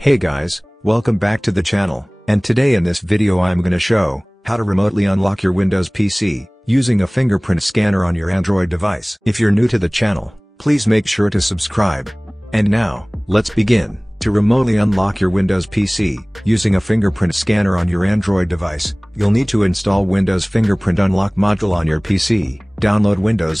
Hey guys, welcome back to the channel, and today in this video I'm gonna show, how to remotely unlock your Windows PC, using a fingerprint scanner on your Android device. If you're new to the channel, please make sure to subscribe. And now, let's begin. To remotely unlock your Windows PC, using a fingerprint scanner on your Android device, you'll need to install Windows Fingerprint Unlock module on your PC, download Windows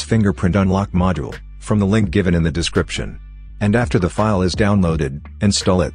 Fingerprint Unlock module, from the link given in the description. And after the file is downloaded, install it.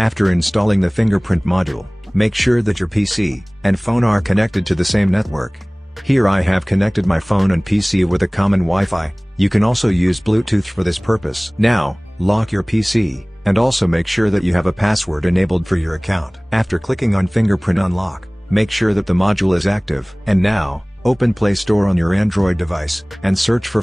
After installing the fingerprint module, make sure that your PC and phone are connected to the same network. Here I have connected my phone and PC with a common Wi-Fi, you can also use Bluetooth for this purpose. Now, lock your PC, and also make sure that you have a password enabled for your account. After clicking on Fingerprint Unlock, make sure that the module is active. And now, open Play Store on your Android device, and search for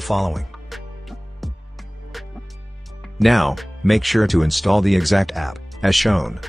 following. Now, make sure to install the exact app, as shown.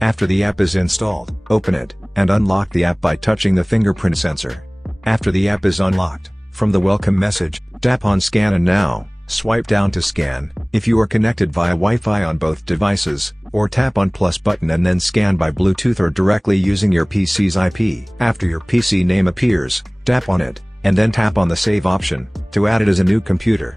After the app is installed, open it, and unlock the app by touching the fingerprint sensor. After the app is unlocked, from the welcome message, tap on Scan and Now, swipe down to scan, if you are connected via Wi-Fi on both devices, or tap on plus button and then scan by Bluetooth or directly using your PC's IP. After your PC name appears, tap on it, and then tap on the Save option, to add it as a new computer.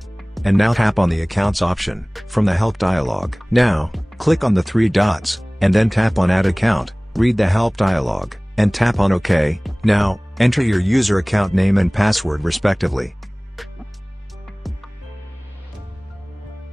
And now tap on the Accounts option, from the Help dialog. Now, click on the three dots, and then tap on Add Account, read the Help dialog, and tap on OK. Now, enter your user account name and password respectively.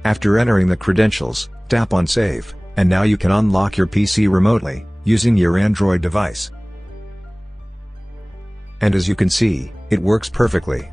After entering the credentials, tap on Save, and now you can unlock your PC remotely, using your Android device. And as you can see, it works perfectly.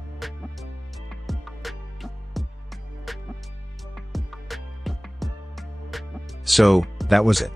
So, that was it.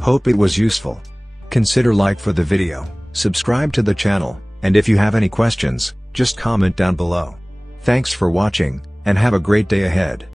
Hope it was useful. Consider like for the video, subscribe to the channel, and if you have any questions, just comment down below. Thanks for watching, and have a great day ahead.